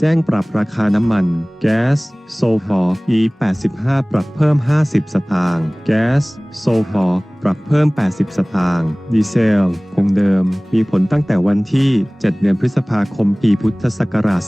แจ้งปรับราคาน้ำมัน แก๊ส โซฮอล์ E 85 ปรับเพิ่ม 50 สตางค์ แก๊ส โซฮอล์ ปรับเพิ่ม 80 สตางค์ ดีเซล คงเดิม มีผลตั้งแต่วันที่ 7 เดือนพฤษภาคม ปีพุทธศักราช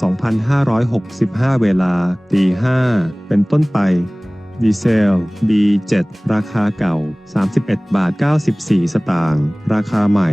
2565 เวลาตี5เป็นต้นไป ดีเซล B7 ราคาเก่า 31 บาท 94 สตางค์ ราคาใหม่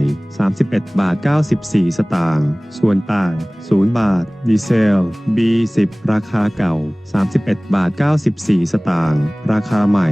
31 บาท 94 สตางค์ ส่วนต่าง 0 บาท ดีเซล B10 ราคาเก่า 31 บาท 94 สตางค์ ราคาใหม่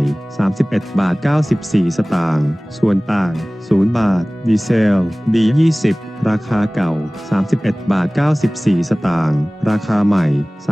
31 บาท 94 สตางค์ ส่วนต่าง 0 บาท ดีเซล B20 ราคาเก่า 31 บาท 94 สตางค์ ราคาใหม่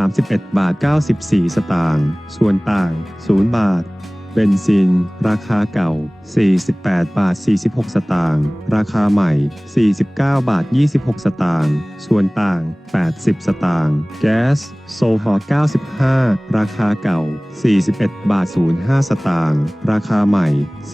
31 บาท 94 สตางค์ ส่วนต่าง 0 บาท เบนซิน ราคาเก่า 48 บาท 46 สตางค์ ราคาใหม่ 49 บาท 26 สตางค์ ส่วนต่าง 80 สตางค์ แก๊ส โซฮอล์95 ราคาเก่า 41 บาท 05 สตางค์ ราคาใหม่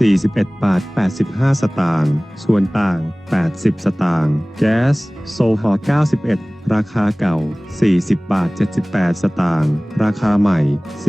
41 บาท 85 สตางค์ ส่วนต่าง 80 สตางค์ แก๊ส โซฮอล์91 ราคาเก่า 40 บาท 78 สตางค์ ราคาใหม่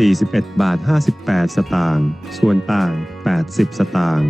41 บาท 58 สตางค์ ส่วนต่าง 80 สตางค์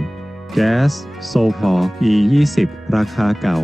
แก๊สโซฮอล์ E 20ราคาเก่า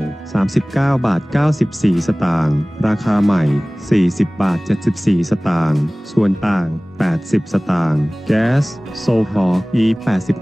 39 บาท 94 สตางค์ ราคาใหม่ 40 บาท 74 สตางค์ ส่วนต่าง 80 สตางค์ แก๊สโซฮอล์ E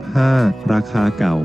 85 ราคาเก่า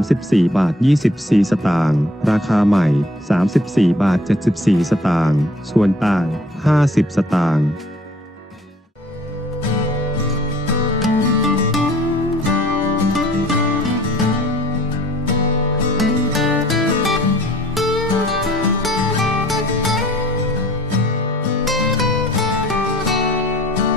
34 บาท 24 สตางค์ ราคาใหม่ 34 บาท 74 สตางค์ ส่วนต่าง 50 สตางค์